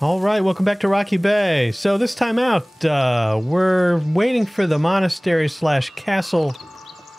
All right, welcome back to Rocky Bay. So this time out, uh, we're waiting for the monastery slash castle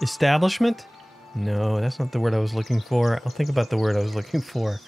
establishment. No, that's not the word I was looking for. I'll think about the word I was looking for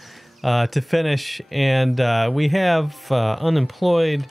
uh, to finish. And uh, we have uh, unemployed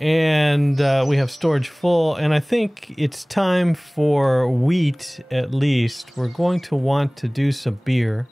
and uh, we have storage full. And I think it's time for wheat at least. We're going to want to do some beer.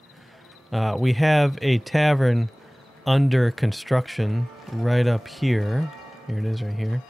Uh, we have a tavern under construction right up here. Here it is right here.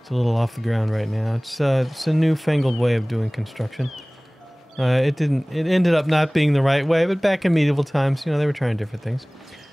It's a little off the ground right now. It's, uh, it's a newfangled way of doing construction. Uh, it didn't. It ended up not being the right way, but back in medieval times, you know, they were trying different things.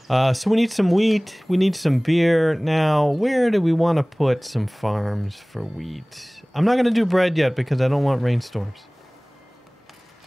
Uh, so we need some wheat. We need some beer. Now, where do we want to put some farms for wheat? I'm not going to do bread yet because I don't want rainstorms.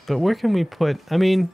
But where can we put? I mean,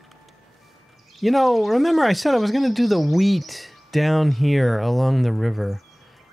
you know, remember I said I was going to do the wheat down here along the river.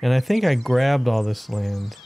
And I think I grabbed all this land.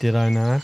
Did I not?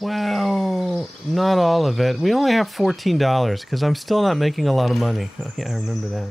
Well, not all of it. We only have $14 because I'm still not making a lot of money. Oh, yeah, I remember that.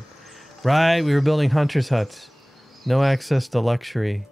Right, we were building hunter's huts. No access to luxury.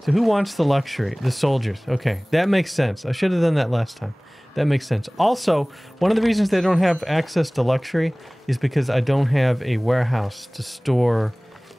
So who wants the luxury? The soldiers. Okay, that makes sense. I should have done that last time. That makes sense. Also, one of the reasons they don't have access to luxury is because I don't have a warehouse to store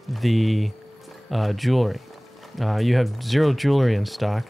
the uh, jewelry. Uh, you have zero jewelry in stock,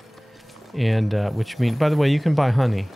and uh, which means, by the way, you can buy honey.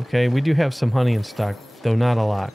Okay, we do have some honey in stock, though not a lot.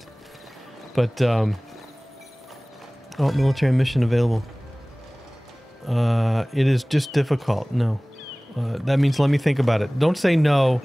But um, oh, military mission available. Uh, it is just difficult. No, uh, that means let me think about it. Don't say no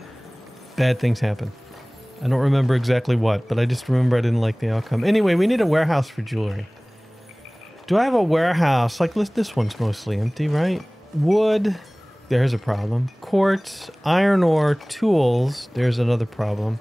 bad things happen. I don't remember exactly what, but I just remember I didn't like the outcome. Anyway, we need a warehouse for jewelry. Do I have a warehouse? Like, this one's mostly empty, right? Wood, there's a problem. Quartz, iron ore, tools, there's another problem.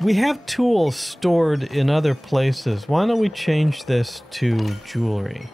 We have tools stored in other places. Why don't we change this to jewelry?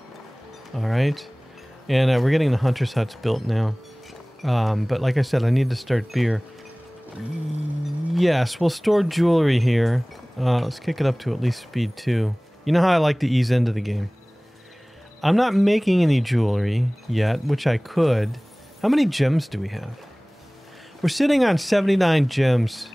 All right. And uh, we're getting the hunter's huts built now. Um, but like I said, I need to start beer. Yes, we'll store jewelry here. Uh, let's kick it up to at least speed 2. You know how I like to ease into the game. I'm not making any jewelry yet, which I could. How many gems do we have? We're sitting on 79 gems.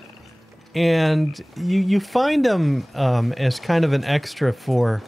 And you, you find them um, as kind of an extra for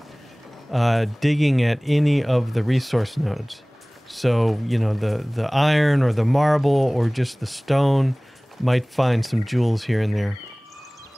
uh, digging at any of the resource nodes. So, you know, the, the iron or the marble or just the stone might find some jewels here and there.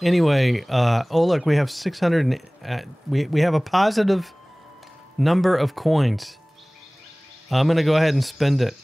Anyway, uh, oh look, we have 600, uh, we, we have a positive number of coins. I'm going to go ahead and spend it.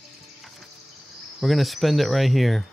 We're going to spend it right here.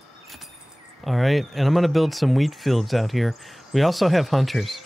All right, and I'm going to build some wheat fields out here. We also have hunters.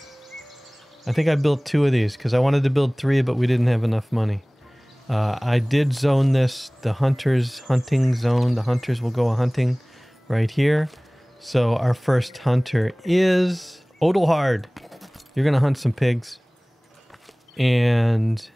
I think I built two of these because I wanted to build three, but we didn't have enough money. Uh, I did zone this, the hunters hunting zone. The hunters will go hunting right here. So our first hunter is Odelhard. You're going to hunt some pigs. And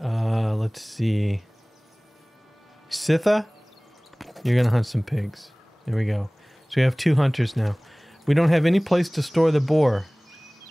uh, let's see. Sitha, you're going to hunt some pigs. There we go. So we have two hunters now. We don't have any place to store the boar,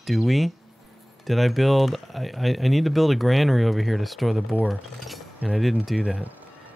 do we? Did I build... I, I, I need to build a granary over here to store the boar. And I didn't do that.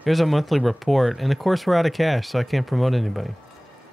Here's a monthly report. And of course we're out of cash, so I can't promote anybody.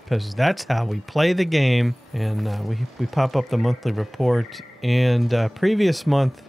Because that's how we play the game. And uh, we, we pop up the monthly report. And uh, previous month,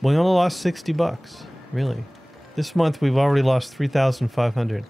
we only lost 60 bucks. Really. This month we've already lost 3,500.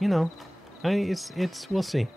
You know, I it's it's we'll see.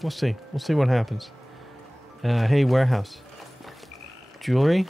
We'll see. We'll see what happens. Uh, hey, warehouse. Jewelry?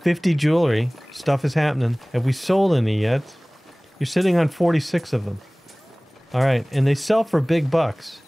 50 jewelry. Stuff is happening. Have we sold any yet? You're sitting on 46 of them. All right, and they sell for big bucks.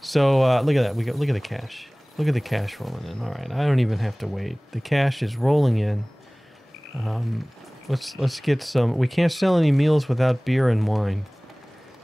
So uh, look at that. We got look at the cash. Look at the cash rolling in. All right, I don't even have to wait. The cash is rolling in. Um, let's let's get some. We can't sell any meals without beer and wine.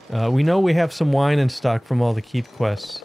Uh, we know we have some wine in stock from all the keep quests.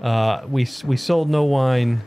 Uh, we we sold no wine.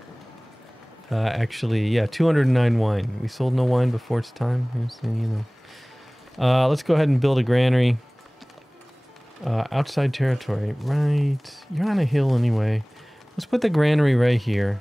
Uh, actually, yeah, 209 wine. We sold no wine before its time. You know. Uh, let's go ahead and build a granary. Uh, outside territory, right? You're on a hill anyway. Let's put the granary right here.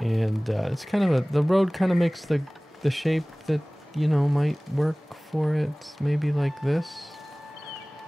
And uh, it's kind of a, the road kind of makes the the shape that, you know, might work for it. Maybe like this.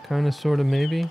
Kind of, sort of, maybe.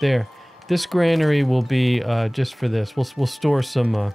There. This granary will be uh, just for this. We'll, we'll store some uh,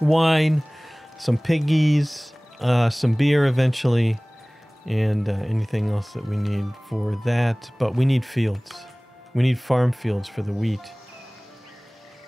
wine, some piggies, uh, some beer eventually, and uh, anything else that we need for that. But we need fields. We need farm fields for the wheat.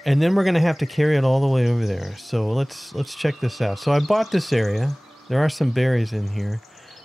And then we're going to have to carry it all the way over there. So let's let's check this out. So I bought this area. There are some berries in here.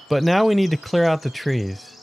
But now we need to clear out the trees.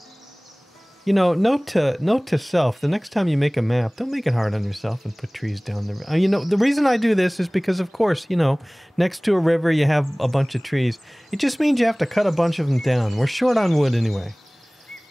You know, note to note to self: the next time you make a map, don't make it hard on yourself and put trees down the. Uh, you know, the reason I do this is because, of course, you know, next to a river you have a bunch of trees. It just means you have to cut a bunch of them down. We're short on wood anyway.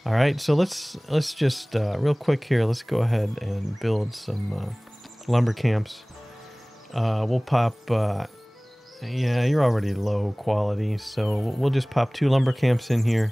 All right, so let's let's just uh, real quick here. Let's go ahead and build some uh, lumber camps. Uh, we'll pop. Uh, yeah, you're already low quality, so we'll just pop two lumber camps in here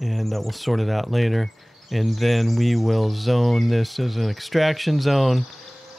and uh, we'll sort it out later. And then we will zone this as an extraction zone.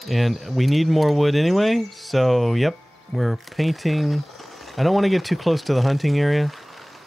And we need more wood anyway. So, yep, we're painting. I don't want to get too close to the hunting area.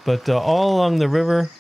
But uh, all along the river,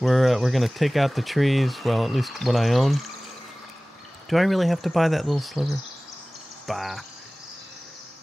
we're, uh, we're going to take out the trees. Well, at least what I own. Do I really have to buy that little sliver? Bah.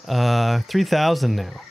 Uh, 3,000 now.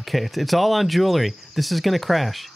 Okay, it's, it's all on jewelry. This is going to crash.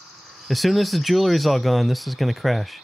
As soon as the jewelry's all gone, this is going to crash.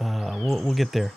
Uh, we'll, we'll get there.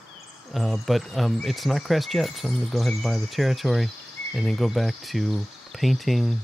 Uh, but um, it's not crashed yet, so I'm going to go ahead and buy the territory and then go back to painting.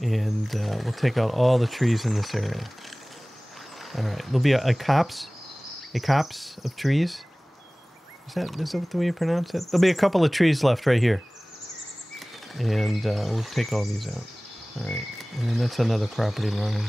And uh, we'll take out all the trees in this area. All right, there'll be a, a copse, a copse of trees. Is that is that the way you pronounce it? There'll be a couple of trees left right here, and uh, we'll take all these out. All right, and then that's another property line.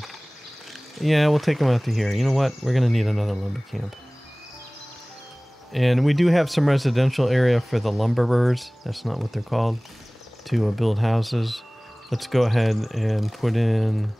Yeah, we'll take them out to here. You know what? We're going to need another lumber camp. And we do have some residential area for the lumberers. That's not what they're called. To uh, build houses. Let's go ahead and put in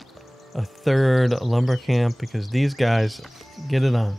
a third lumber camp because these guys get it on.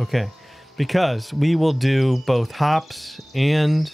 Okay. Because we will do both hops and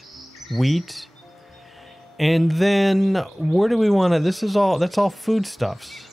wheat. And then where do we want to? This is all, that's all foodstuffs.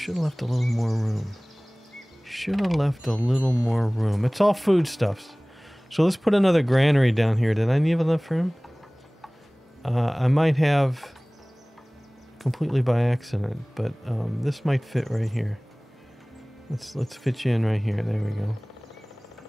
Should have left a little more room. Should have left a little more room. It's all foodstuffs. So let's put another granary down here. Did I leave enough room? Uh, I might have completely by accident, but um, this might fit right here. Let's let's fit you in right here. There we go.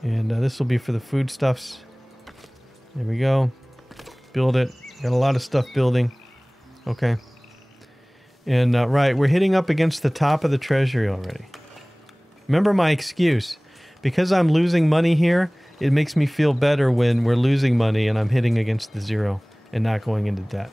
And uh, this will be for the foodstuffs. There we go. Build it. Got a lot of stuff building. Okay. And uh, right, we're hitting up against the top of the treasury already. Remember my excuse. Because I'm losing money here, it makes me feel better when we're losing money and I'm hitting against the zero and not going into debt.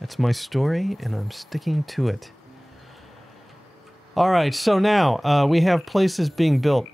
That's my story, and I'm sticking to it. All right, so now uh, we have places being built.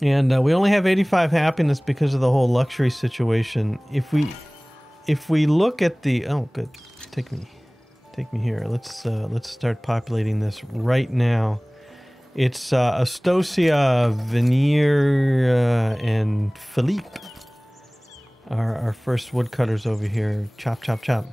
And uh, we only have 85 happiness because of the whole luxury situation. If we if we look at the oh good, take me. Take me here. Let's uh, let's start populating this right now. It's uh, Astosia, Veneer, uh, and Philippe. Our, our first woodcutters over here. Chop, chop, chop.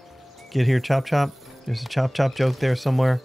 Get here, chop, chop. There's a chop, chop joke there somewhere.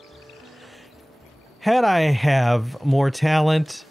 Had I have more talent,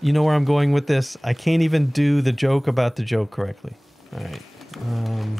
you know where I'm going with this. I can't even do the joke about the joke correctly. All right. Um,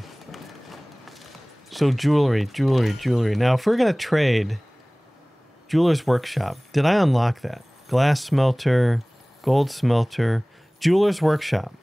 so jewelry, jewelry, jewelry. Now, if we're going to trade, jeweler's workshop. Did I unlock that? Glass smelter, gold smelter, jeweler's workshop.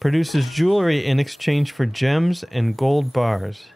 Produces jewelry in exchange for gems and gold bars.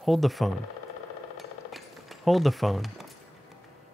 Hold the phone. Hold the phone.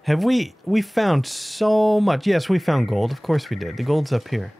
Have we we found so much? Yes, we found gold. Of course we did. The gold's up here.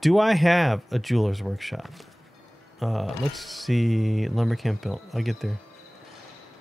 Do I have a jeweler's workshop? Uh, let's see. Lumber camp built. I'll get there.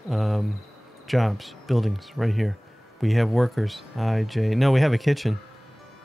Um, jobs, buildings, right here. We have workers. I J. No, we have a kitchen.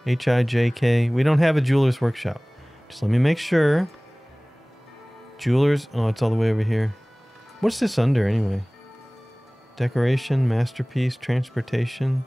H I J K. We don't have a jeweler's workshop. Just let me make sure. Jewelers. Oh, it's all the way over here. What's this under anyway? Decoration, masterpiece, transportation,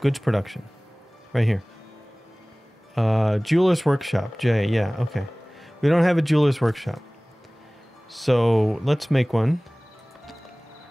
goods production. Right here. Uh, jeweler's workshop. J. Yeah. Okay. We don't have a jeweler's workshop. So let's make one.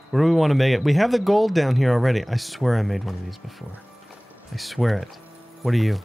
Where do we want to make it? We have the gold down here already. I swear I made one of these before. I swear it. What are you?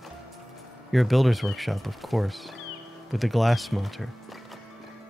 You're a builder's workshop, of course. With the glass smelter.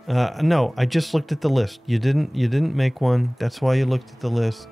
Uh, no, I just looked at the list. You didn't you didn't make one. That's why you looked at the list.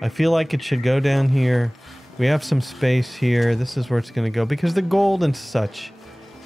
I feel like it should go down here. We have some space here. This is where it's going to go because the gold and such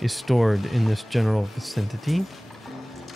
is stored in this general vicinity.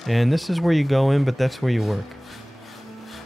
And this is where you go in, but that's where you work.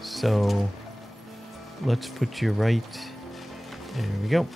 So let's put you right. There we go.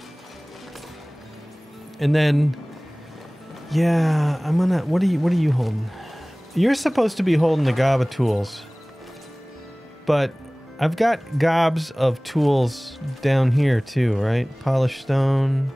And then, yeah, I'm gonna. What are you? What are you holding? You're supposed to be holding the gob of tools, but I've got gobs of tools down here too, right? Polished stone,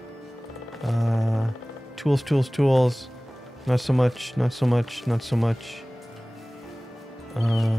uh, tools, tools, tools. Not so much. Not so much. Not so much. Uh,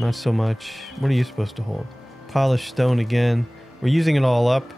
not so much. What are you supposed to hold? Polished stone again. We're using it all up.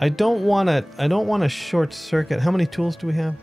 I don't want to. I don't want to short circuit. How many tools do we have?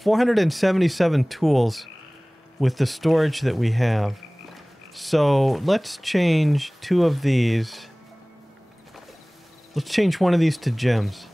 477 tools with the storage that we have. So let's change two of these. Let's change one of these to gems.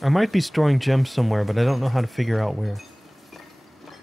I might be storing gems somewhere, but I don't know how to figure out where.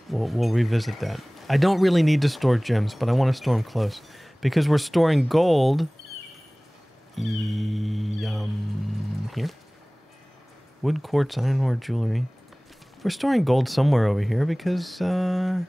We'll, we'll revisit that. I don't really need to store gems, but I want to store them close. Because we're storing gold. Um, here. Wood, quartz, iron ore, jewelry. We're storing gold somewhere over here because uh,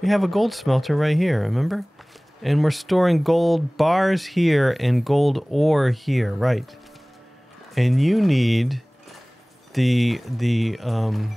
we have a gold smelter right here, remember? And we're storing gold bars here and gold ore here, right? And you need the the um,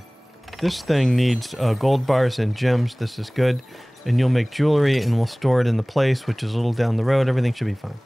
this thing needs uh, gold bars and gems. This is good. And you'll make jewelry and we'll store it in the place, which is a little down the road. Everything should be fine.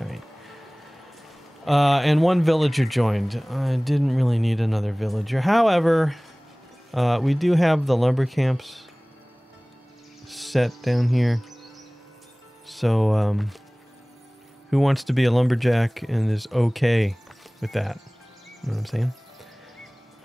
All right. Uh, and one villager joined. I didn't really need another villager. However, uh, we do have the lumber camps set down here. So, um, who wants to be a lumberjack and is okay with that? You know what I'm saying?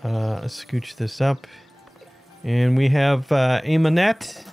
Uh, scooch this up. And we have uh, Amonette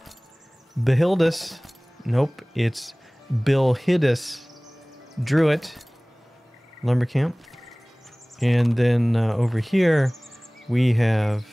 Behildus. Nope, it's Bilhidus Druid Lumber Camp. And then uh, over here, we have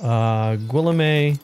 uh, Guillaume,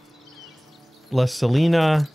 Lesselina,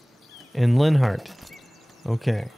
and Linhart. Okay.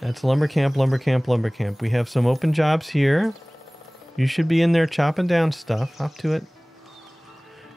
That's lumber camp, lumber camp, lumber camp. We have some open jobs here. You should be in there chopping down stuff. Hop to it.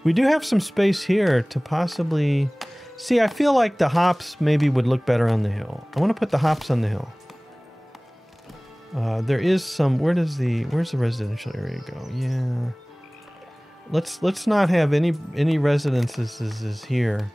We do have some space here to possibly... See, I feel like the hops maybe would look better on the hill. I want to put the hops on the hill. Uh, there is some... Where does the... Where's the residential area go? Yeah. Let's let's not have any any residences is, is here.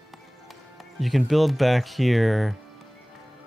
You can build back here.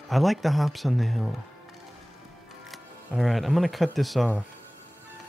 I like the hops on the hill. All right, I'm gonna cut this off.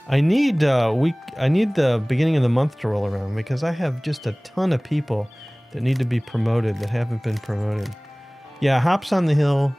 I need uh, week. I need the beginning of the month to roll around because I have just a ton of people that need to be promoted that haven't been promoted. Yeah, hops on the hill.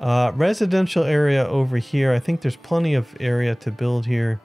Uh, residential area over here. I think there's plenty of area to build here,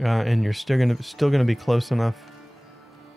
uh, and you're still gonna still gonna be close enough.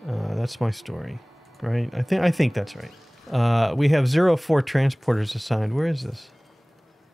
Uh, that's my story, right? I think I think that's right. Uh, we have zero four transporters assigned. Where is this?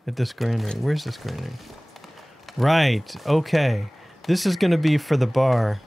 At this granary. Where's this granary? Right. Okay. This is going to be for the bar.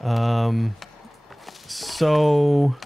Um, so,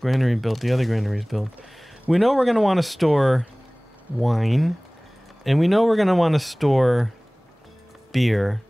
granary built. The other granary's built. We know we're going to want to store wine. And we know we're going to want to store beer.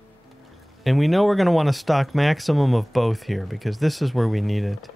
And we know we're going to want to stock maximum of both here because this is where we need it.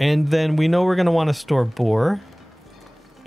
And then we know we're going to want to store boar.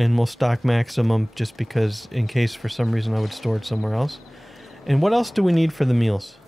And we'll stock maximum just because in case for some reason I would store it somewhere else. And what else do we need for the meals?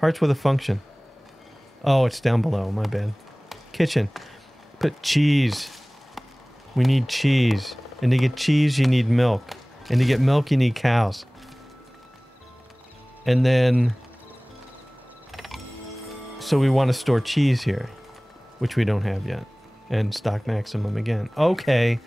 Parts with a function. Oh, it's down below. My bad. Kitchen. Put cheese. We need cheese. And to get cheese, you need milk. And to get milk, you need cows. And then... So we want to store cheese here. Which we don't have yet. And stock maximum again. Okay.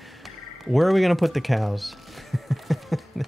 Where are we going to put the cows?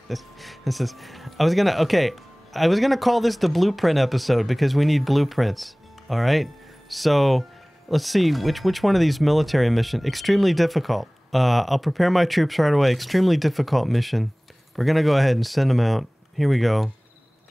this, this is... I was going to... Okay. I was to call this the blueprint episode because we need blueprints. All right. So let's see which which one of these military mission extremely difficult. Uh, I'll prepare my troops right away. Extremely difficult mission. We're going to go ahead and send them out. Here we go.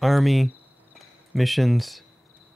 Army, missions,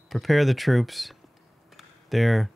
prepare the troops. There.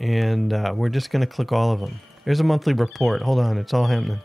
And uh, we're just going to click all of them. There's a monthly report. Hold on. It's all happening.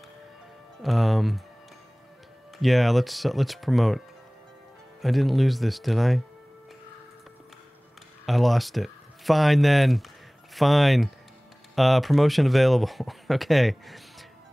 Um, yeah, let's uh, let's promote. I didn't lose this, did I? I lost it. Fine then. Fine. Uh, promotion available. okay.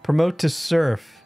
Promote to serf.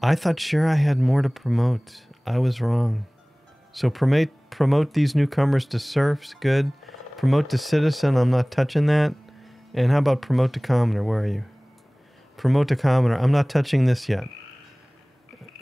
I thought sure I had more to promote. I was wrong. So promote promote these newcomers to serfs. Good. Promote to citizen. I'm not touching that. And how about promote to commoner? Where are you? Promote to commoner. I'm not touching this yet.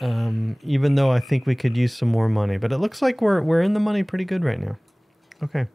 Um, even though I think we could use some more money, but it looks like we're we're in the money pretty good right now. Okay.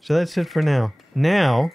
So that's it for now. Now,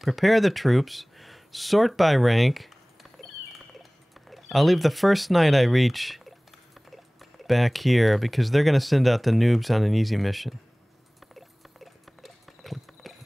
prepare the troops, sort by rank. I'll leave the first knight I reach back here because they're going to send out the noobs on an easy mission.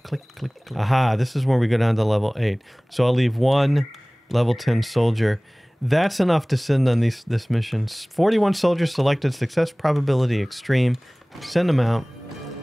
Click, click, click. Aha, this is where we go down to level 8. So I'll leave one level 10 soldier. That's enough to send on these this mission. 41 soldiers selected, success probability extreme. Send them out.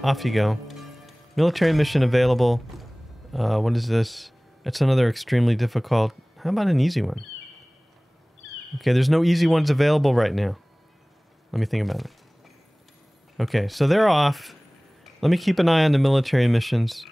Off you go. Military mission available. Uh, what is this? It's another extremely difficult. How about an easy one? Okay, there's no easy ones available right now. Let me think about it. Okay, so they're off. Let me keep an eye on the military missions.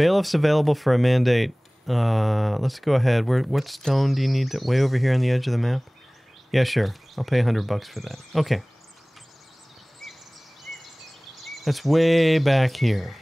Bailiff's available for a mandate. Uh, let's go ahead. Where? What stone do you need? To, way over here on the edge of the map? Yeah, sure. I'll pay a hundred bucks for that. Okay. That's way back here.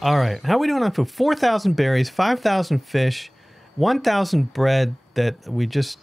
All right. How are we doing on food? 4,000 berries, 5,000 fish, 1,000 bread that we just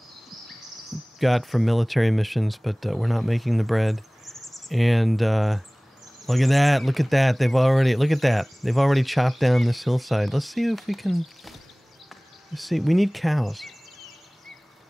got from military missions, but uh, we're not making the bread. And uh, look at that. Look at that. They've already, look at that. They've already chopped down this hillside. Let's see if we can, let's see. We need cows.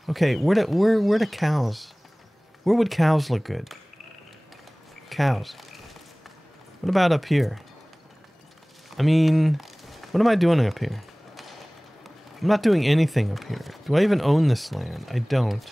Okay, where do, where, where do cows? Where would cows look good? cows. What about up here? I mean, what am I doing up here? I'm not doing anything up here. Do I even own this land? I don't.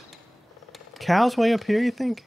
Cows way up here, you think?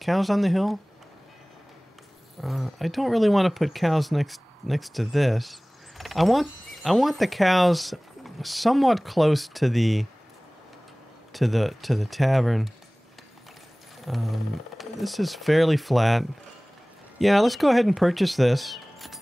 Cows on the hill? Uh, I don't really want to put cows next next to this. I want I want the cows somewhat close to the to the to the tavern. Um, this is fairly flat. Yeah, let's go ahead and purchase this.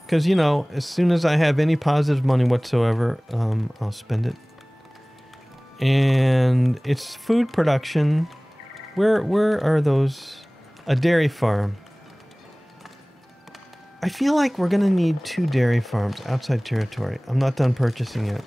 Because, you know, as soon as I have any positive money whatsoever, um, I'll spend it. And it's food production. Where, where are those? A dairy farm. I feel like we're going to need two dairy farms outside territory. I'm not done purchasing yet.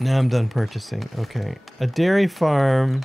Now I'm done purchasing. Okay. A dairy farm.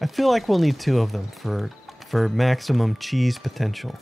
I feel like we'll need two of them for for maximum cheese potential.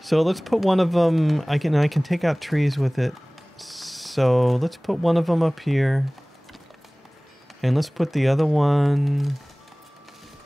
So let's put one of them, I can, I can take out trees with it. So let's put one of them up here. And let's put the other one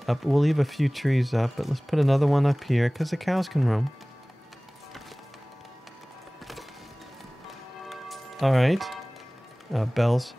up. We'll leave a few trees up, but let's put another one up here because the cows can roam. All right. Uh, bells.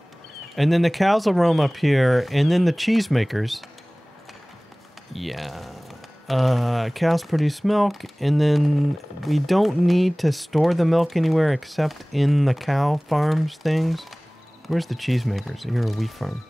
And then the cows will roam up here, and then the cheesemakers yeah. Uh, cows produce milk, and then we don't need to store the milk anywhere except in the cow farms things. Where's the cheesemakers? You're a wheat farm.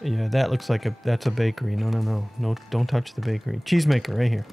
Yeah, that looks like a that's a bakery. No, no, no, no! Don't touch the bakery. Cheesemaker right here.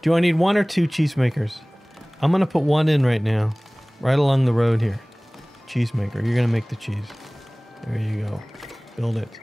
Do I need one or two cheesemakers? I'm gonna put one in right now, right along the road here. Cheesemaker, you're gonna make the cheese. There you go. Build it.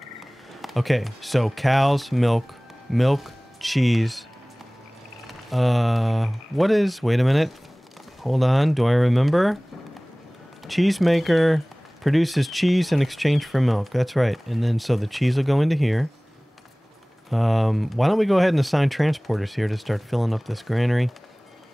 Okay, so cows, milk, milk, cheese. Uh, what is, wait a minute. Hold on, do I remember? Cheesemaker produces cheese in exchange for milk. That's right. And then, so the cheese will go into here. Um, why don't we go ahead and assign transporters here to start filling up this granary.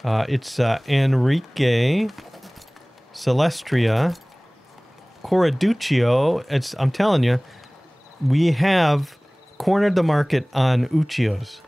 Uh, it's uh, Enrique, Celestria, Coraduccio. It's, I'm telling you, we have cornered the market on Uchios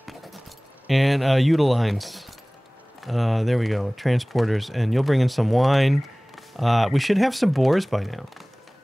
and uh, Utilines. Uh, there we go. Transporters. And you'll bring in some wine. Uh, we should have some boars by now.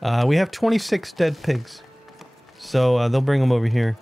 Uh, we have 26 dead pigs. So uh, they'll bring them over here.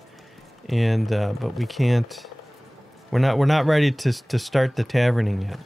And, uh, but we can't, we're not, we're not ready to, to start the taverning yet.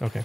Okay.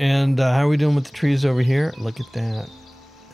And uh, how are we doing with the trees over here? Look at that.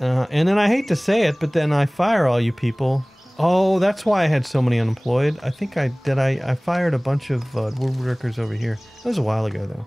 Uh, and then I hate to say it, but then I fire all you people. Oh, that's why I had so many unemployed. I think I did. I, I fired a bunch of uh, woodworkers over here. That was a while ago, though.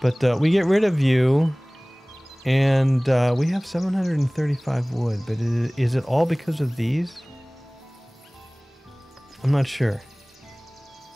But uh, we get rid of you, and uh, we have 735 wood. But is, is it all because of these? I'm not sure.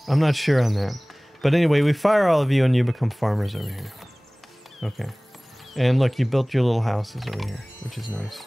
I'm not sure on that. But anyway, we fire all of you, and you become farmers over here. Okay. And look, you built your little houses over here, which is nice.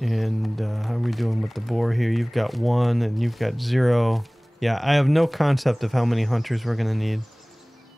And uh, how are we doing with the boar here? You've got one and you've got zero. Yeah, I have no concept of how many hunters we're going to need.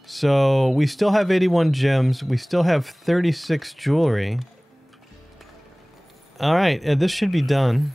So we still have 81 gems. We still have 36 jewelry. All right, uh, this should be done.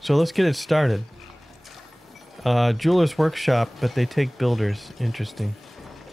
So let's get it started. Uh, jeweler's workshop, but they take builders. Interesting.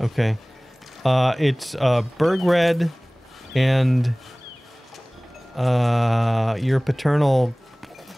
Okay. Uh, it's uh, Berg Red and uh, your paternal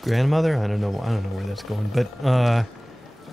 grandmother. I don't know. I don't know where that's going, but uh,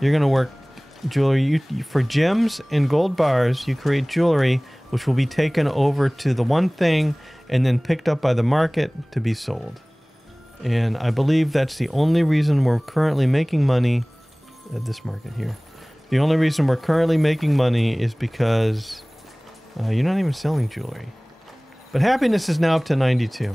you're gonna work jewelry you, for gems and gold bars. You create jewelry, which will be taken over to the one thing and then picked up by the market to be sold. And I believe that's the only reason we're currently making money at this market here. The only reason we're currently making money is because uh, you're not even selling jewelry. But happiness is now up to 92.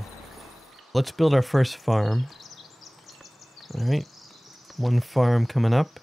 Let's build our first farm. All right. One farm coming up.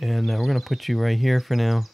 And uh, we're going to put you right here for now.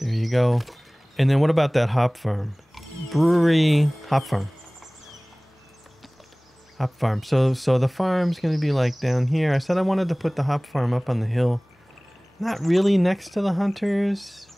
There you go. And then what about that hop farm? Brewery hop farm. Hop farm. So so the farm's going to be like down here. I said I wanted to put the hop farm up on the hill. Not really next to the hunters.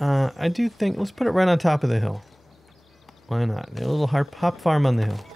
Uh, I do think, let's put it right on top of the hill. Why not? A little hop, farm on the hill.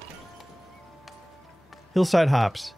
Hillside hops.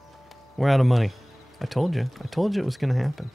We're out of money. I told you. I told you it was going to happen.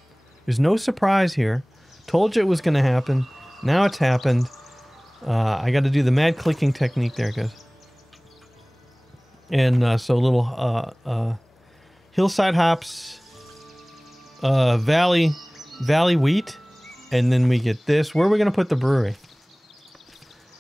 There's no surprise here. Told you it was going to happen. Now it's happened. Uh, I got to do the mad clicking technique. There it goes. And uh, so little uh, uh hillside hops, uh, valley, valley wheat. And then we get this. Where are we going to put the brewery?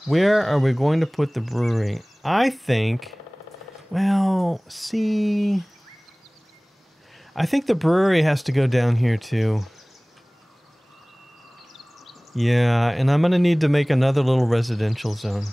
Where are we going to put the brewery? I think, well, see, I think the brewery has to go down here too. Yeah, and I'm going to need to make another little residential zone.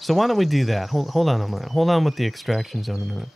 So why don't we do that? Hold, hold on a minute. Hold on with the extraction zone a minute.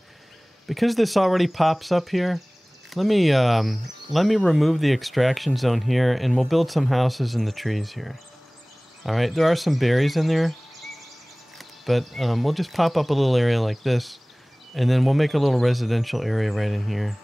Because this already pops up here, let me um, let me remove the extraction zone here and we'll build some houses in the trees here. All right, there are some berries in there, but um, we'll just pop up a little area like this and then we'll make a little residential area right in here.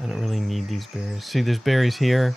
I don't really need these berries. See, there's berries here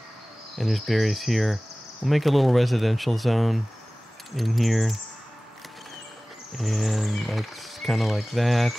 and there's berries here. We'll make a little residential zone in here and that's kind of like that.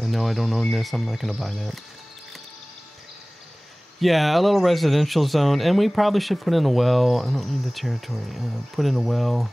I know I don't own this. I'm not going to buy that. Yeah, a little residential zone, and we probably should put in a well. I don't need the territory. Uh, put in a well,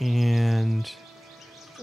and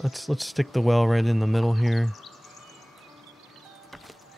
let's let's stick the well right in the middle here.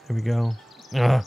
There we go. Ah.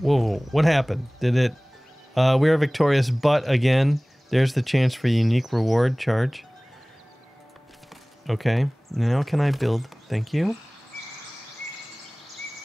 Whoa! What happened? Did it? Uh, we are victorious, but again, there's the chance for unique reward charge. Okay, now can I build? Thank you.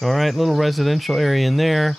All right, little residential area in there.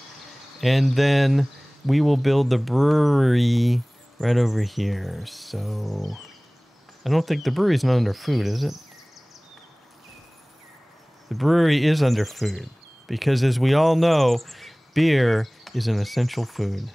And then we will build the brewery right over here. So I don't think the brewery's not under food, is it? The brewery is under food because as we all know, beer is an essential food.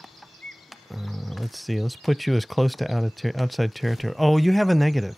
Uh, let's see. Let's put you as close to out ter outside territory. Oh, you have a negative.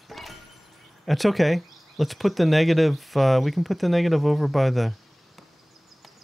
That's okay. Let's put the negative. Uh, we can put the negative over by the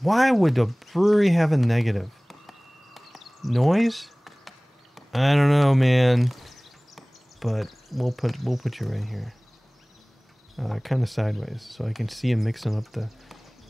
why would a brewery have a negative? Noise? I don't know, man. But we'll put we'll put you right here. Uh, kind of sideways, so I can see him mixing up the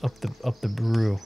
up the up the brew.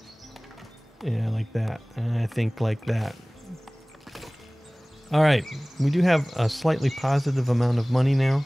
Yeah, like that. And I think like that. All right, we do have a slightly positive amount of money now.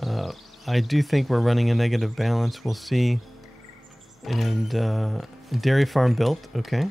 Uh, I do think we're running a negative balance. We'll see. And uh, dairy farm built. Okay.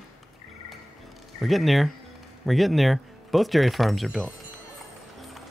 We're getting there. We're getting there. Both dairy farms are built.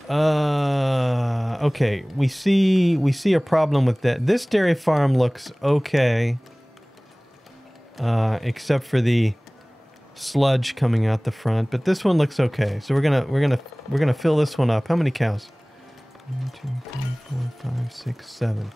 Uh, okay. We see we see a problem with that. This dairy farm looks okay. Uh, except for the sludge coming out the front, but this one looks okay. So we're gonna we're gonna we're gonna fill this one up. How many cows? One, two, three, four, five, six, seven.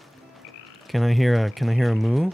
Can I hear a can I hear a moo?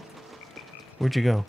Where'd you go?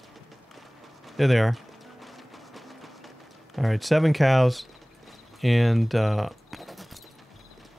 There they are. All right, seven cows, and uh,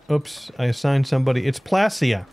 oops, I assigned somebody. It's Placia.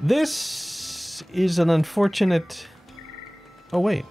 This is an unfortunate. Oh wait.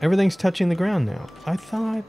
Everything's touching the ground now. I thought...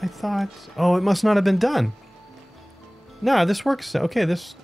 I thought... Oh, it must not have been done. Nah, this works. Okay, this...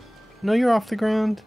No, you're off the ground.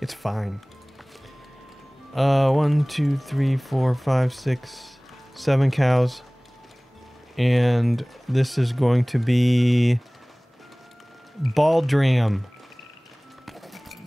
It's fine. Uh, one, two, three, four, five, six, seven cows. And this is going to be... Baldram.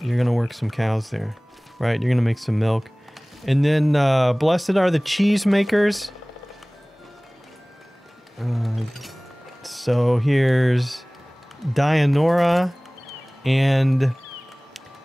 You're going to work some cows there. Right, you're going to make some milk. And then, uh, blessed are the cheesemakers. Uh, so here's Dianora and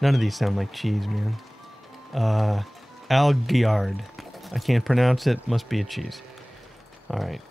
none of these sound like cheese, man. Uh, Algiard. I can't pronounce it. Must be a cheese. All right.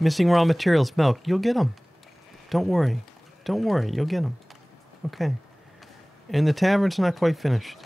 Missing raw materials, milk. You'll get them. Don't worry. Don't worry. You'll get them. Okay. And the tavern's not quite finished,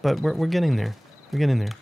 but we're, we're getting there. We're getting there.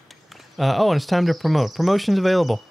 Uh, oh, and it's time to promote. Promotions available.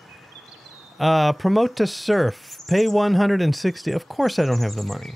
Uh, promote to serf. Pay 160. Of course I don't have the money.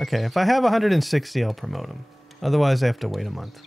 Okay, if I have 160, I'll promote him. Otherwise, I have to wait a month.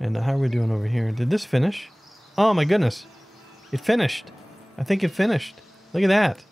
And uh, how are we doing over here? Did this finish? Oh my goodness. It finished. I think it finished. Look at that.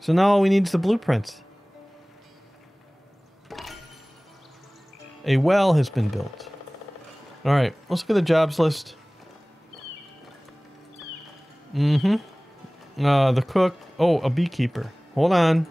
So now all we need is the blueprints. A well has been built. All right, let's look at the jobs list. Mm-hmm. Uh, the cook. Oh, a beekeeper. Hold on.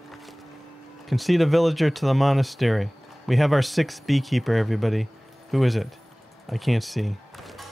Concede a villager to the monastery. We have our sixth beekeeper, everybody. Who is it? I can't see.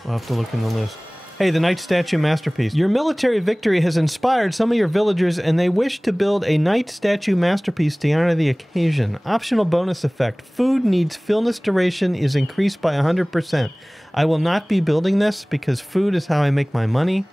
I'll have to look in the list. Hey, the Knight Statue Masterpiece. Your military victory has inspired some of your villagers and they wish to build a Knight Statue Masterpiece to honor the occasion. Optional bonus effect. Food needs fillness duration is increased by 100%. I will not be building this because food is how I make my money.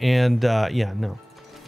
And uh, yeah, no.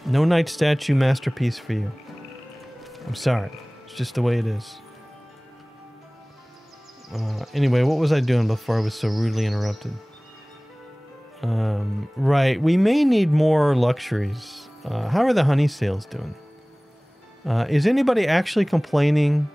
No Knight Statue Masterpiece for you. I'm sorry. It's just the way it is. Uh, anyway, what was I doing before I was so rudely interrupted? Um, right, we may need more luxuries. Uh, how are the honey sales doing? Uh, is anybody actually complaining?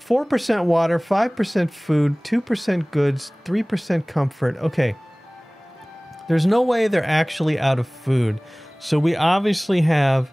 4% water, 5% food, 2% goods, 3% comfort. Okay. There's no way they're actually out of food. So we obviously have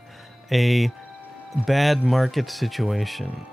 a bad market situation.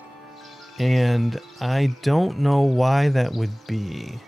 And I don't know why that would be.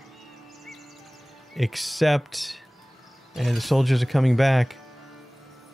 Except, and the soldiers are coming back,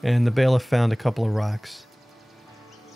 and the bailiff found a couple of rocks.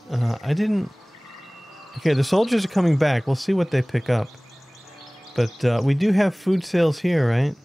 Uh, I didn't. Okay, the soldiers are coming back. We'll see what they pick up. But uh, we do have food sales here, right?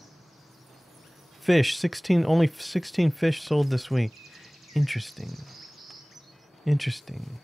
Fish, 16, only 16 fish sold this week. Interesting. Interesting.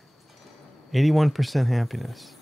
81% happiness.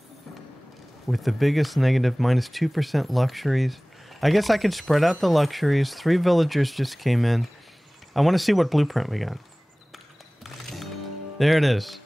With the biggest negative, minus 2% luxuries. I guess I could spread out the luxuries. Three villagers just came in. I want to see what blueprint we got. There it is.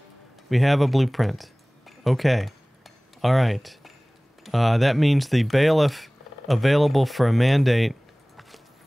We have a blueprint. Okay. All right. Uh, that means the bailiff available for a mandate.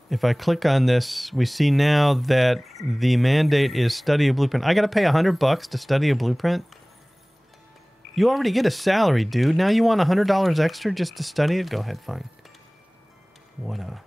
If I click on this, we see now that the mandate is study a blueprint. I got to pay a hundred bucks to study a blueprint. You already get a salary, dude. Now you want a hundred dollars extra just to study it? Go ahead, fine. What a...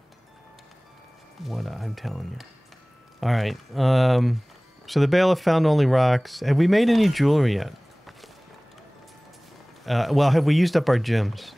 What a... I'm telling you. Alright, um... So the bailiff found only rocks. Have we made any jewelry yet? Uh, well, have we used up our gems?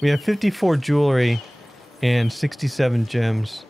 We have 54 jewelry and 67 gems.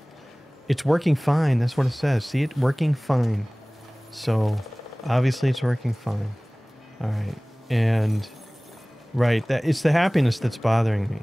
It's working fine. That's what it says. See it working fine. So obviously it's working fine. All right. And right, that it's the happiness that's bothering me.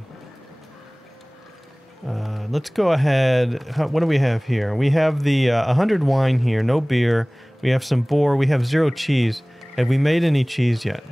Uh, let's go ahead. How, what do we have here? We have the uh, 100 wine here, no beer. We have some boar. We have zero cheese. Have we made any cheese yet?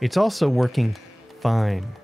It's also working fine.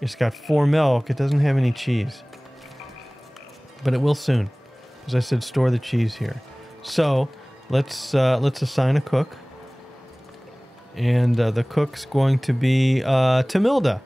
It's got four milk. It doesn't have any cheese. But it will soon. As I said, store the cheese here. So let's uh, let's assign a cook. And uh, the cook's going to be uh, Tamilda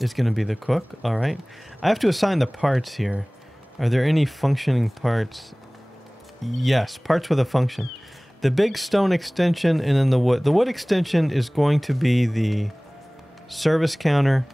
is going to be the cook. All right. I have to assign the parts here. Are there any functioning parts? Yes, parts with a function. The big stone extension and then the wood. The wood extension is going to be the service counter.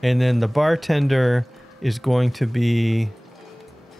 And then the bartender is going to be...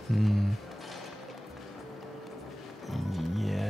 Hmm. Yeah,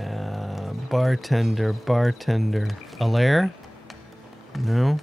bartender, bartender. Alaire? No.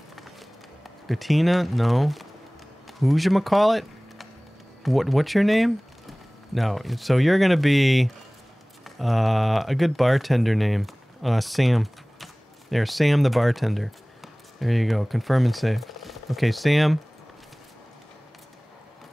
Bettina? No. Who's you call it? What what's your name? No. So you're gonna be uh, a good bartender name. Uh, Sam. There, Sam the bartender. There you go. Confirm and save. Okay, Sam.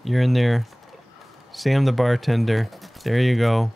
You're in there. Sam the bartender. There you go.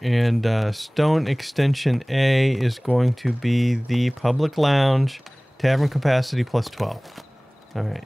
And uh, Stone Extension A is going to be the public lounge. Tavern capacity plus 12. All right.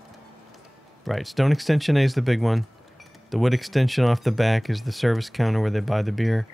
Right. Stone Extension A is the big one. The wood extension off the back is the service counter where they buy the beer.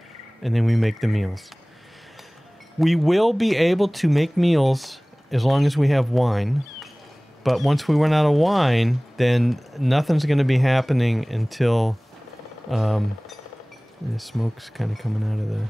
And then we make the meals. We will be able to make meals as long as we have wine. But once we run out of wine, then nothing's going to be happening until um, the smoke's kind of coming out of the.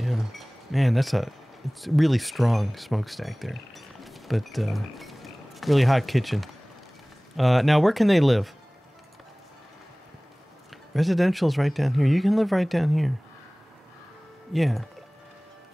Yeah, man, that's a it's really strong smokestack there, but uh, really hot kitchen. Uh, now, where can they live? Residential's right down here. You can live right down here. Yeah.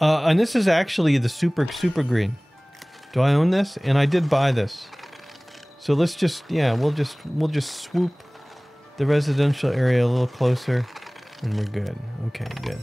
Uh, and this is actually the super super green. Do I own this? And I did buy this. So let's just yeah, we'll just we'll just swoop the residential area a little closer and we're good. Okay, good.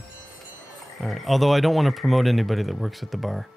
All right. Although I don't want to promote anybody that works at the bar.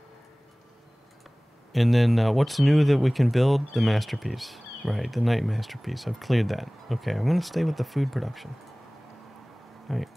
And then uh, what's new that we can build? The masterpiece. Right, the night masterpiece. I've cleared that. Okay, I'm to stay with the food production. All right.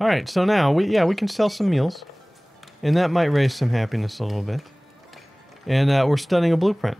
All right, so now we yeah, we can sell some meals. And that might raise some happiness a little bit. And uh, we're studying a blueprint.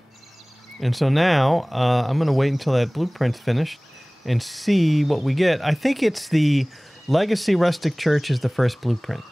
And so now uh, I'm going to wait until that blueprint's finished and see what we get. I think it's the Legacy Rustic Church is the first blueprint.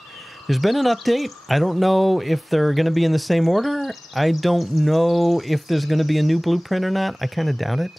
There's been an update. I don't know if they're going to be in the same order. I don't know if there's going to be a new blueprint or not. I kind of doubt it.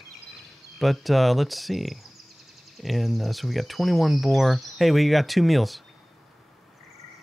But uh, let's see. And uh, so we got 21 boar. Hey, we got two meals.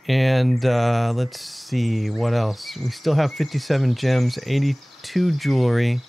And uh, let's see what else. We still have 57 gems, 82 jewelry,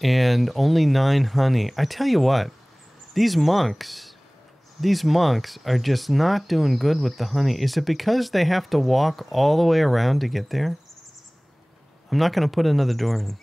and only nine honey. I tell you what, these monks these monks are just not doing good with the honey. Is it because they have to walk all the way around to get there? I'm not going to put another door in.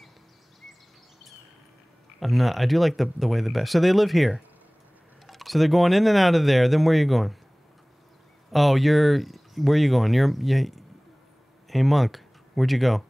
I'm not. I do like the, the way the best. So they live here. So they're going in and out of there. Then where are you going? Oh, you're. Where are you going? You're. Yeah. Hey, monk. Where'd you go?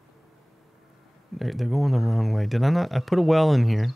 They're, they're going the wrong way. Did I not? I put a well in here.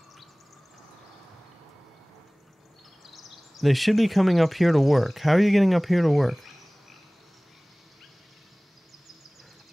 They should be coming up here to work. How are you getting up here to work?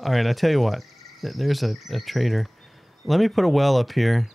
All right, I tell you what. There's a, a trader. Let me put a well up here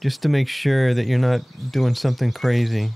just to make sure that you're not doing something crazy.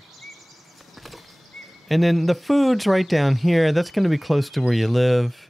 And then the food's right down here. That's going to be close to where you live.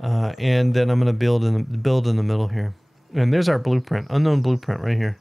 Uh, and then I'm going to build in the, build in the middle here. And there's our blueprint, unknown blueprint right here.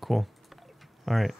Cool. All right.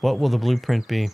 What will the blueprint be?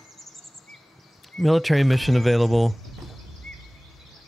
Military mission available.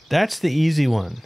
That's the easy one.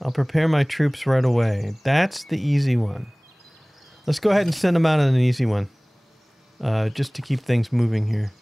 I'll prepare my troops right away. That's the easy one. Let's go ahead and send them out on an easy one. Uh, just to keep things moving here.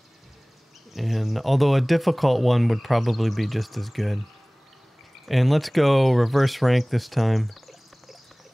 And although a difficult one would probably be just as good. And let's go reverse rank this time.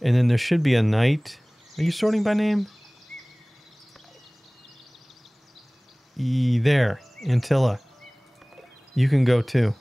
And then there should be a knight. Are you sorting by name? E there, Antilla. You can go too.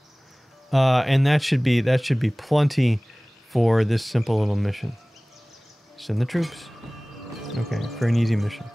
Uh, and that should be that should be plenty for this simple little mission. Send the troops. Okay, for an easy mission.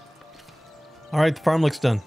All right, the farm looks done.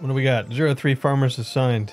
What do we got? Zero three farmers assigned.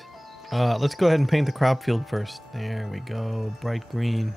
Uh, let's go ahead and paint the crop field first. There we go, bright green.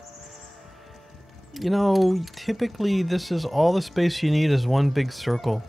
You know, typically this is all the space you need is one big circle.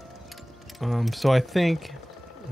Um, so I think,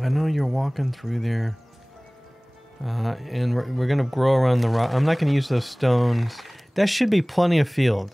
I know you're walking through there. Uh, and we're, we're going to grow around the rock. I'm not going to use those stones. That should be plenty of field.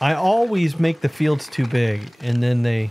I always make the fields too big and then they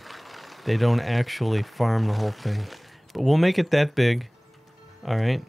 they don't actually farm the whole thing. But we'll make it that big. All right.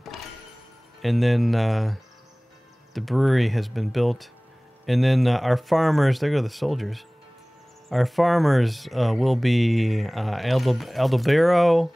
And then uh, the brewery has been built. And then uh, our farmers, there go the soldiers. Our farmers uh, will be uh, Aldobero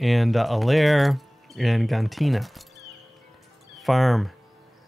and uh, Alaire and Gantina. Farm.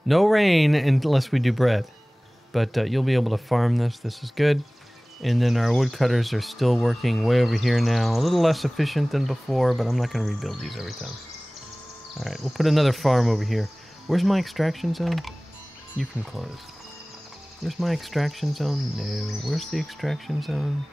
No rain unless we do bread. But uh, you'll be able to farm this. This is good. And then our woodcutters are still working way over here now. A little less efficient than before, but I'm not going to rebuild these every time. All right, we'll put another farm over here. Where's my extraction zone? You can close. Where's my extraction zone? No. Where's the extraction zone?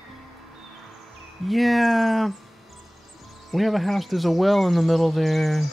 Yeah. We have a house. There's a well in the middle there.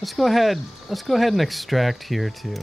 Let's go ahead. Let's go ahead and extract here too.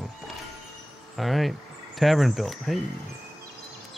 All right. Tavern built. Hey.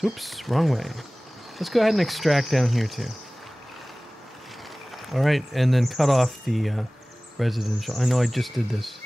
Oops, wrong way. Let's go ahead and extract down here too. All right, and then cut off the uh, residential. I know I just did this,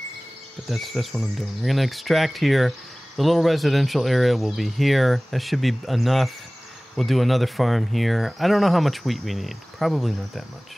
but that's that's what I'm doing. We're gonna extract here. The little residential area will be here. That should be enough. We'll do another farm here. I don't know how much wheat we need. Probably not that much.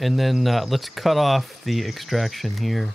And then uh, let's cut off the extraction here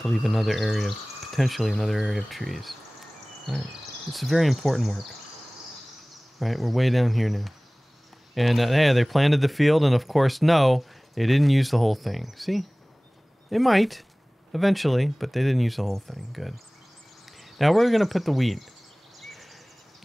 to leave another area, potentially another area of trees. All right. It's very important work. All right, we're way down here now. And uh, yeah, they planted the field, and of course, no, they didn't use the whole thing. See? They might, eventually, but they didn't use the whole thing. Good. Now we're going to put the wheat.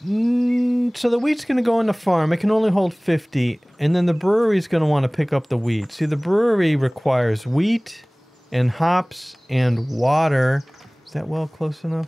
Mm, so the wheat's going to go in the farm. It can only hold 50, and then the brewery's going to want to pick up the wheat. See, the brewery requires wheat and hops and water. Is that well close enough?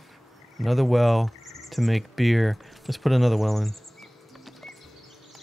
Another well to make beer. Let's put another well in.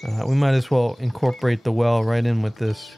Uh, we might as well incorporate the well right in with this.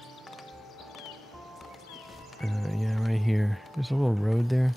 Uh, yeah, right here. There's a little road there.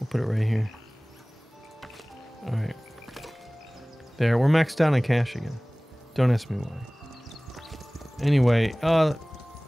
We'll put it right here. Alright. There, we're maxed out on cash again. Don't ask me why. Anyway, uh,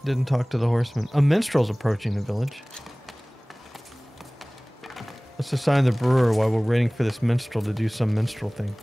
didn't talk to the horseman. A minstrel's approaching the village. Let's assign the brewer while we're waiting for this minstrel to do some minstrel thing.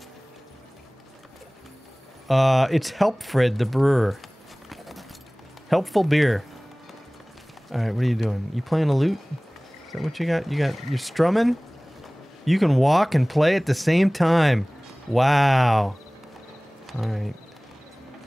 Uh, it's Helpfred, the brewer. Helpful beer. Alright, what are you doing? You playing a lute? Is that what you got? You got, you're strumming? You can walk and play at the same time. Wow. Alright.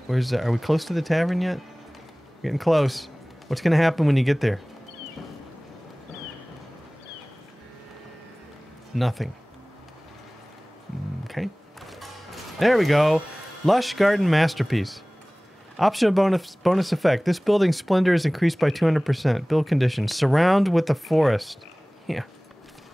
Where's the, are we close to the tavern yet? Getting close. What's gonna happen when you get there? Nothing. Mm, okay. There we go. Lush Garden Masterpiece. Optional bonus bonus effect. This building's splendor is increased by 200%. Build condition. Surround with the forest. Yeah.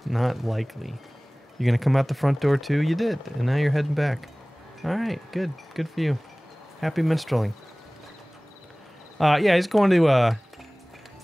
Not likely. You're gonna come out the front door too? You did. And now you're heading back. Alright, good. Good for you. Happy minstreling. Uh, yeah, he's going to, uh,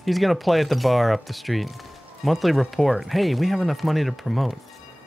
he's gonna play at the bar up the street. Monthly report. Hey, we have enough money to promote.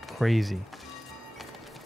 Crazy.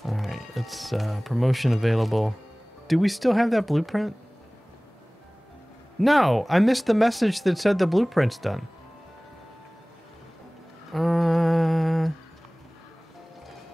Alright, it's uh, promotion available. Do we still have that blueprint? No, I missed the message that said the blueprint's done. Uh,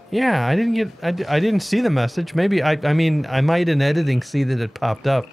yeah, I didn't get, I, I didn't see the message. Maybe, I, I mean, I might in editing see that it popped up.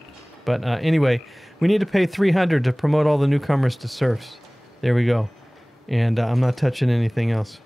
But uh, anyway, we need to pay 300 to promote all the newcomers to serfs. There we go and uh, I'm not touching anything else.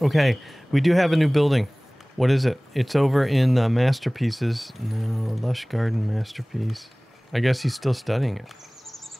Okay, we do have a new building. What is it? It's over in uh, Masterpieces. No, Lush Garden Masterpiece. I guess he's still studying it.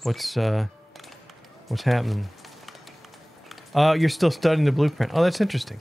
What's, uh, what's happening? Uh, you're still studying the blueprint. Oh, that's interesting.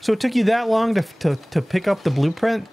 So it took you that long to, to, to pick up the blueprint?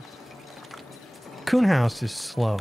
Coonhouse is slow.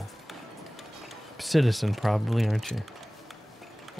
Citizen, probably, aren't you?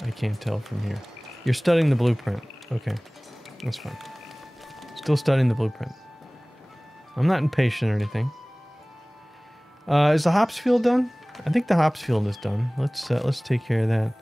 I can't tell from here. You're studying the blueprint. Okay, that's fine. Still studying the blueprint. I'm not impatient or anything. Uh, is the hops field done? I think the hops field is done. Let's uh, let's take care of that.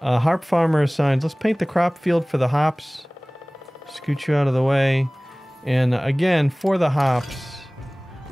Uh, harp farmer assigns. Let's paint the crop field for the hops. Scoot you out of the way. And again, for the hops,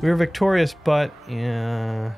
we were victorious, but yeah,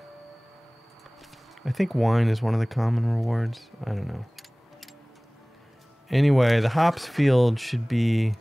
I think wine is one of the common rewards. I don't know. Anyway, the hops field should be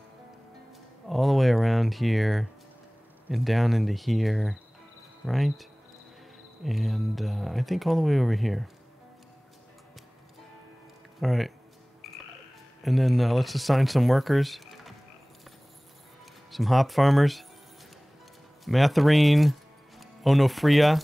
all the way around here and down into here, right? And uh, I think all the way over here. All right. And then uh, let's assign some workers. Some hop farmers. Matharine, Onofria,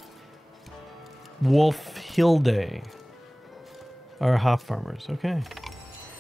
Wolf Hilde are hop farmers. Okay.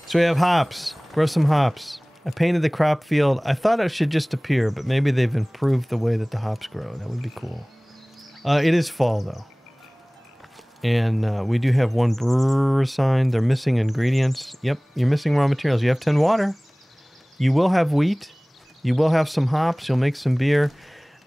So we have hops. Grow some hops. I painted the crop field. I thought it should just appear, but maybe they've improved the way that the hops grow. That would be cool. Uh, it is fall, though. And uh, we do have one brewer assigned. They're missing ingredients. Yep, you're missing raw materials. You have 10 water. You will have wheat. You will have some hops. You'll make some beer.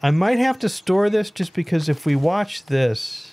I might have to store this just because if we watch this,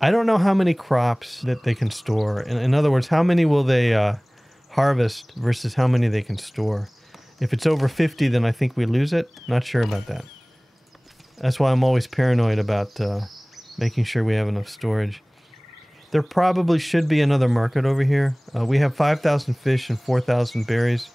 I don't know how many crops that they can store. In, in other words, how many will they... Uh, harvest versus how many they can store. If it's over 50, then I think we lose it. Not sure about that. That's why I'm always paranoid about uh, making sure we have enough storage. There probably should be another market over here. Uh, we have 5,000 fish and 4,000 berries.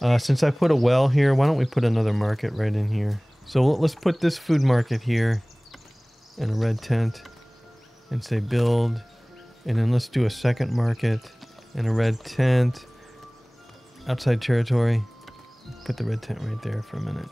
Uh, since I put a well here, why don't we put another market right in here? So let's put this food market here and a red tent and say build. And then let's do a second market and a red tent outside territory. Put the red tent right there for a minute.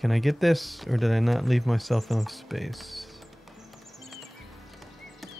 Can I get this, or did I not leave myself enough space?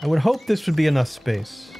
I would hope this would be enough space.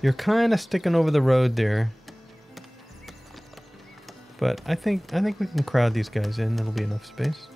You're kind of sticking over the road there. But I think I think we can crowd these guys in. That'll be enough space.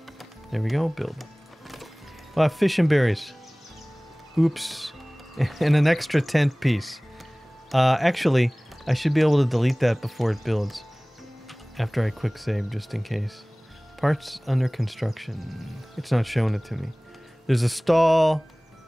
There we go. Build. We'll have fish and berries. Oops. and an extra tent piece. Uh, actually, I should be able to delete that before it builds. After I quick save, just in case. Parts under construction. It's not showing it to me. There's a stall.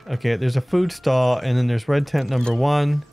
Okay, there's a food stall, and then there's red tent number one.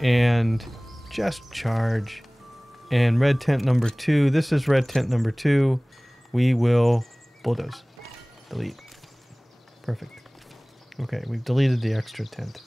And just charge. And red tent number two. This is red tent number two. We will bulldoze. Delete. Perfect. Okay, we've deleted the extra tent.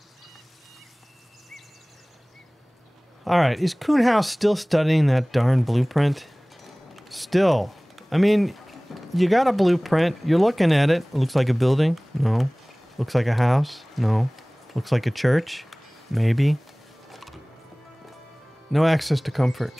All right, is Coonhouse still studying that darn blueprint? Still. I mean, you got a blueprint. You're looking at it. Looks like a building. No. Looks like a house. No. Looks like a church. Maybe. No access to comfort.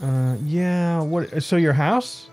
Uh, yeah. What? So your house?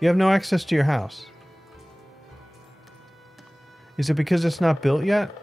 You have no access to your house. Is it because it's not built yet?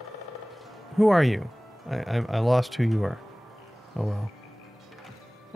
Who are you? I, I, I lost who you are. Oh well.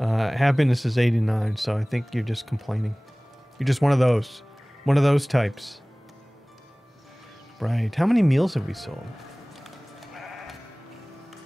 Uh, happiness is 89, so I think you're just complaining. You're just one of those. One of those types. Right. How many meals have we sold?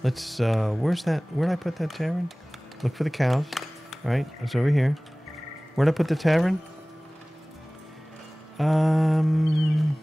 Let's, uh, where's that? Where'd I put that tavern? Look for the cows. Right. It's over here. Where'd I put the tavern? Um,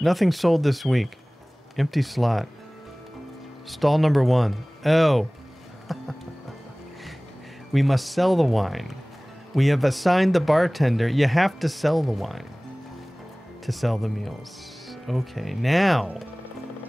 nothing sold this week. Empty slot. Stall number one. Oh. we must sell the wine. We have assigned the bartender. You have to sell the wine to sell the meals. Okay, now,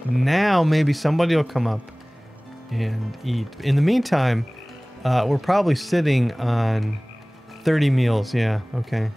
now maybe somebody will come up and eat. In the meantime, uh, we're probably sitting on 30 meals. Yeah, okay.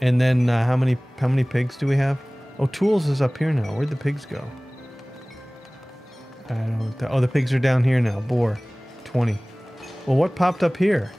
And then uh, how many how many pigs do we have? Oh, tools is up here now. Where'd the pigs go? I don't. Oh, the pigs are down here now. Boar, 20. Well, what popped up here?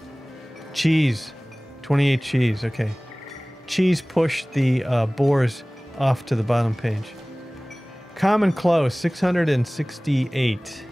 Cheese, 28 cheese. Okay. Cheese pushed the uh, boars off to the bottom page. Common clothes, 668.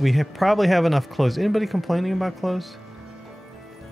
We have probably have enough clothes. Anybody complaining about clothes?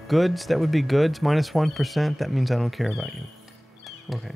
goods. That would be goods. Minus 1. That means I don't care about you. Okay.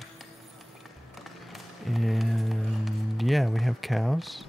And yeah, we have cows.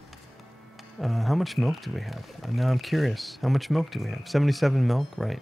Uh, how much milk do we have? Uh, now I'm curious. How much milk do we have? 77 milk? Right.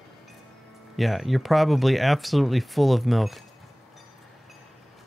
Yeah, you're probably absolutely full of milk.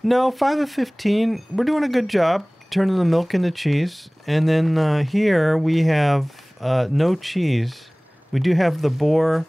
No, 5 of 15. We're doing a good job turning the milk into cheese. And then uh, here we have uh, no cheese. We do have the boar.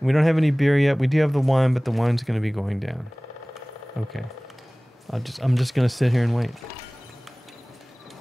We don't have any beer yet. We do have the wine, but the wine's going to be going down. Okay. I'll just I'm just going to sit here and wait.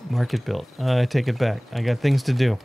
Market built. Uh, I take it back. I got things to do.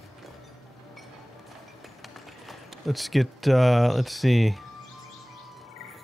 Let's get, uh, let's see.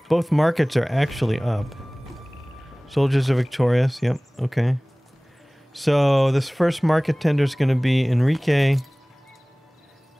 Both markets are actually up. Soldiers are victorious. Yep. Okay. So this first market tender is going to be Enrique.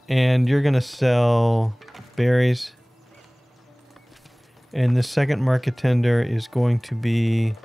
And you're going to sell berries. And the second market tender is going to be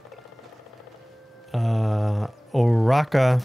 uh, Oraka.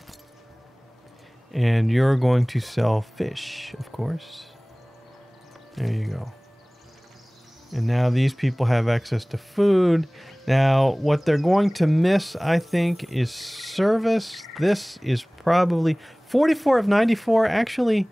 And you're going to sell fish, of course. There you go. And now these people have access to food. Now, what they're going to miss, I think, is service. This is probably 44 of 94. Actually,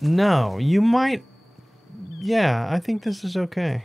no. You might... Yeah, I think this is okay.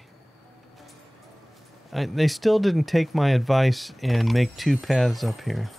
I, they still didn't take my advice and make two paths up here.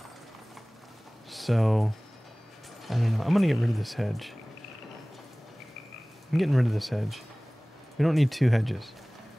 So, I don't know. I'm going to get rid of this hedge. I'm getting rid of this hedge. We don't need two hedges.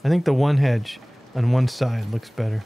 I think the one hedge on one side looks better.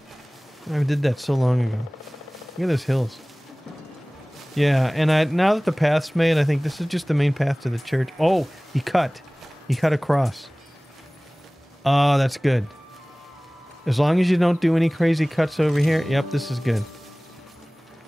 I did that so long ago. Look at those hills. Yeah, and I now that the path's made, I think this is just the main path to the church. Oh, he cut. He cut across. Oh, that's good. As long as you don't do any crazy cuts over here. Yep, this is good.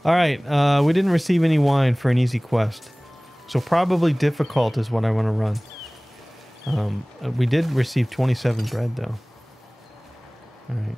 All right, uh, we didn't receive any wine for an easy quest. So probably difficult is what I want to run. Um, uh, we did receive 27 bread, though. All right.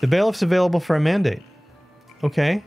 The bailiff's available for a mandate. Okay.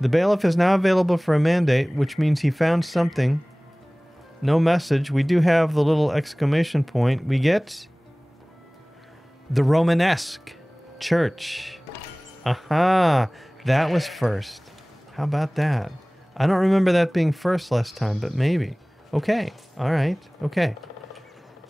The bailiff is now available for a mandate, which means he found something. No message. We do have the little exclamation point. We get the Romanesque church. Aha! That was first. How about that? I don't remember that being first last time, but maybe. Okay. All right. Okay.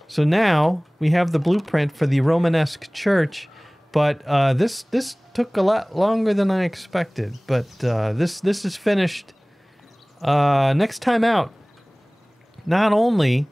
So now we have the blueprint for the Romanesque church, but uh, this this took a lot longer than I expected. But uh, this this is finished. Uh, next time out, not only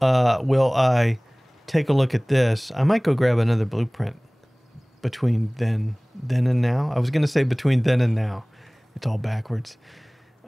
uh, will I take a look at this, I might go grab another blueprint between then then and now. I was gonna say between then and now. It's all backwards.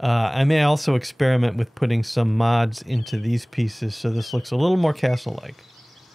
Uh, I may also experiment with putting some mods into these pieces so this looks a little more castle-like.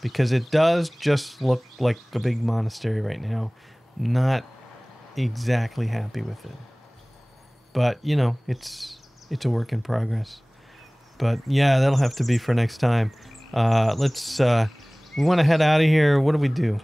Because it does just look like a big monastery right now. Not exactly happy with it. But, you know, it's it's a work in progress. But yeah, that'll have to be for next time. Uh, let's, uh, we want to head out of here. What do we do?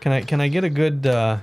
Can I, can I get a good, uh, how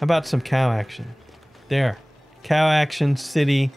about some cow action? There. Cow Action City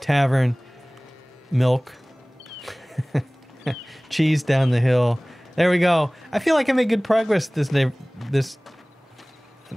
Tavern Milk. Cheese down the hill. There we go. I feel like I made good progress this day. This.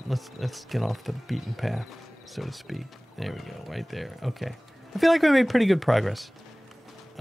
Let's let's get off the beaten path, so to speak. There we go, right there. Okay. I feel like we made pretty good progress.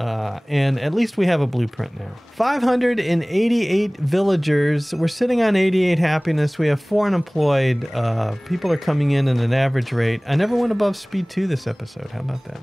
Uh, and at least we have a blueprint now. 588 villagers. We're sitting on 88 happiness. We have four unemployed. Uh, people are coming in at an average rate. I never went above speed two this episode. How about that?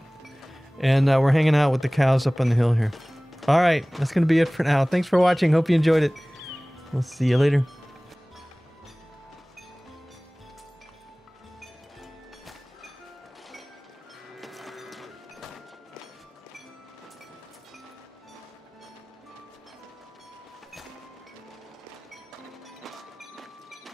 And uh, we're hanging out with the cows up on the hill here. All right, that's going to be it for now. Thanks for watching. Hope you enjoyed it. We'll see you later.